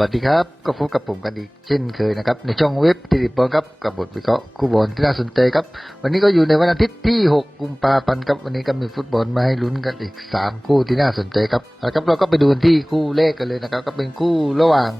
วัสดีครับ ก็พบกับผมกันอีกเช่นเคยนะครับ ในช่องเว็บติดบอลครับกับบทวิเคราะห์คู่บอลที่น่าสนใจครับ วันนี้ก็อยู่ในวันอาทิตย์ที่ 6 กุมภาพันธ์ครับวันนี้ก็มีฟุตบอลมาให้ลุ้นกันอีก 3 คู่ที่น่าสนใจครับเอาละครับเราก็ไปดูที่คู่เลขกันเลยนะครับ ก็เป็นคู่ระหว่าง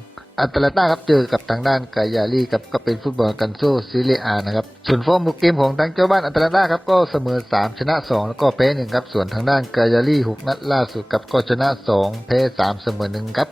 อัตแลนตาครับเจอกับทางด้านกายาลีครับก็เป็นฟุตบอลกันโซซิเลอานะครับส่วนฟอร์มเกมของทางเจ้าบ้านอัตแลนตาครับก็เสมอ 3 ชนะ 2 แล้วก็แพ้1ครับส่วนทางด้านกายาลี6นัดล่าสุดครับก็ชนะ 2 แพ้ 3 เสมอ1ครับ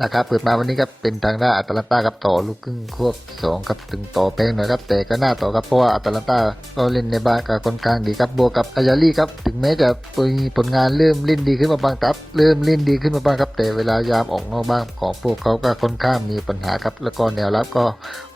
นะครับเปิดมาวันนี้ครับเป็นทางด้านอัตแลนตาครับต่อลูกครึ่งควบ2ครับถึงต่อแพ้หน่อยครับแต่ก็น่าต่อครับเพราะว่าอัตแลนตาก็เล่นในบ้านก็ค่อนข้างดีครับบวกกับกายาลีครับถึงแม้จะมีผลงานเริ่มเล่นดีขึ้นมาบ้างครับเริ่มเล่นดีขึ้นมาบ้างครับแต่เวลายามออกนอกบ้านของพวกเขาก็ค่อนข้างมีปัญหาครับ แล้วก็แนวรับก็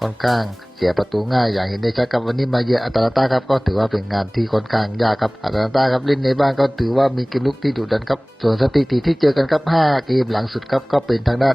ค่อนข้าง เสียประตูง่ายอย่างเห็นได้ชัดครับวันนี้มาเยือนอัตแลนตาครับก็ถือว่าเป็นงานที่ค่อนข้างยากครับอัตแลนตาครับเล่นในบ้านก็ถือว่ามีเกมลุกที่ดุดันครับส่วนสถิติที่เจอกันครับ 5 เกมหลังสุดครับก็เป็นทางด้าน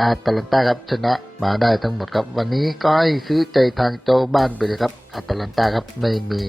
อัตแลนตาครับชนะมาได้ทั้งหมดครับ วันนี้ก็ให้ซื้อใจทางเจ้าบ้านไปเลยครับอัตแลนตาครับไม่มี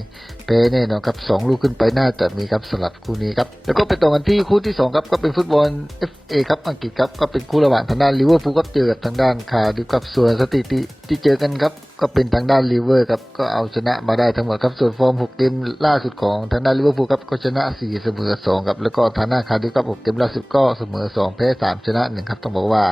แพ้แน่นอนครับสองลูกขึ้นไปน่าจะมีครับสลับคู่นี้ครับแล้วก็ไปต่อกันที่คู่ที่สองครับก็เป็นฟุตบอล FA ครับอังกฤษครับก็เป็นคู่ระหว่างทางด้านลิเวอร์พูลก็เจอกับทางด้านคาร์ดิฟครับส่วนสถิติที่เจอกันครับก็เป็นทางด้านลิเวอร์ครับก็เอาชนะมาได้ทั้งหมดครับส่วนฟอร์ม6เกมล่าสุดของทางด้านลิเวอร์พูลครับก็ชนะ4เสมอ2ครับแล้วก็ทางด้านคาร์ดิฟครับ6เกมล่าสุดก็เสมอ2แพ้3ชนะ1ครับต้องบอกว่า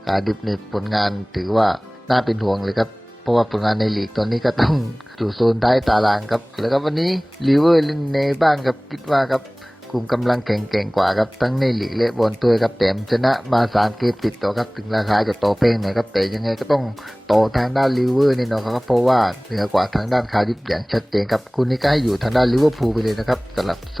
คาร์ดิฟในผลงานถือว่าน่าเป็นห่วงเลยครับเพราะว่าผลงานในลีกตอนนี้ก็ต้องอยู่โซนท้ายตารางครับแล้วก็วันนี้ลิเวอร์เล่นในบ้านครับคิดว่าครับ กลุ่มกำลังแข็งแกร่งกว่าครับทั้งในหลีกและบอลตัวยครับแต่มชนะมาสามเกมติดต่อครับถึงราคาจะโตเพ่งหน่อยครับแต่ยังไงก็ต้องโตทางด้านลิเวอร์แน่นอนครับเพราะว่าเหนือกว่าทางด้านคาร์ดิฟอย่างชัดเจนครับคุณนี่ก็ให้อยู่ทางด้านลิเวอร์พูลไปเลยนะครับสำหรับส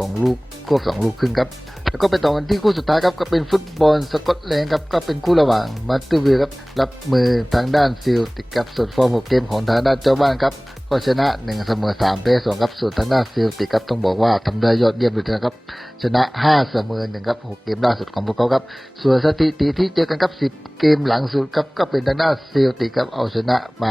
องลูกควบสองลูกครึ่งครับ แล้วก็ไปต่อกันที่คู่สุดท้ายครับก็เป็นฟุตบอลสกอตแลนด์ครับก็เป็นคู่ระหว่างมาร์ติวิลครับรับมือทางด้านซิลติดกับส่วนฟอร์ม6เกมของทางด้านเจ้าบ้านครับก็ชนะ1เสมอ3แพ้2ครับส่วนทางด้านซิลติดครับต้องบอกว่าทำได้ยอดเยี่ยมเลยนะครับชนะ5เสมอ1ครับ6เกมล่าสุดของพวกเขาครับส่วนสถิติที่เจอกันครับ10 เกมหลังสุดครับก็เป็นทางด้านซิลติดครับเอาชนะมา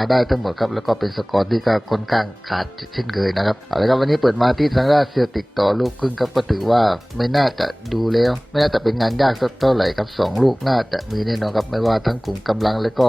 ได้ทั้งหมดครับแล้วก็เป็นสกอร์ที่ก็ค่อนข้างขาดเช่นเคยนะครับเอาละครับวันนี้เปิดมาที่ทางด้านซิลติกต่อลูกครึ่งครับก็ถือว่าไม่น่าจะดูแล้ว ไม่น่าจะเป็นงานยากสักเท่าไหร่ครับสองลูกน่าจะมีแน่นอนครับไม่ว่าทั้งกลุ่มกำลังแล้วก็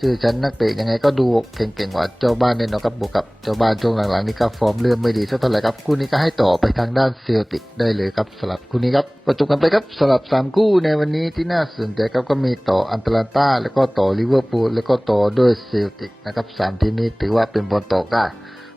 ชื่อชั้นนักเตะยังไงก็ดูเก่งๆกว่าเจ้าบ้านแน่นอนครับบวกกับเจ้าบ้านช่วงหลังๆนี้ก็ฟอร์มเริ่มไม่ดีสักเท่าไหร่ครับคู่นี้ก็ให้ต่อไปทางด้านเซลติกได้เลยครับสลับคู่นี้ครับประจบกันไปครับสลับสามคู่ในวันนี้ที่น่าสนใจครับก็มีต่ออันตแลนตาแล้วก็ต่อลิเวอร์พูลแล้วก็ต่อด้วยเซลติกนะครับสามทีมนี้ถือว่าเป็นบอลต่อได้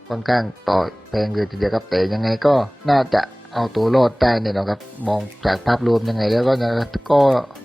ค่อนข้างต่อแพงเลยทีเดียวครับแต่ยังไงก็น่าจะ เอาตัวรอดได้เนี่ยนะครับ มองจากภาพรวมยังไง แล้วก็ยังก็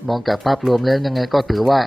มองจากภาพรวมแล้วยังไงก็ถือว่า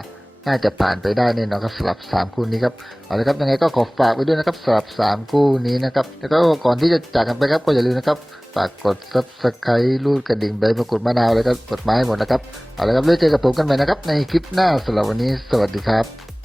น่าจะผ่านไปได้เนี่ยนะครับสำหรับสามคู่นี้ครับเอาละครับยังไงก็ขอฝากไว้ด้วยนะครับสำหรับสามคู่นี้นะครับแล้วก็ก่อนที่จะจากกันไปครับก็อย่าลืมนะครับฝากกด subscribe รูดกระดิ่งใบมะกรูดมะนาวแล้วก็กดไม้หมดนะครับเอาละครับเรื่อเจอกับผมกันใหม่นะครับในคลิปหน้าสำหรับวันนี้สวัสดีครับ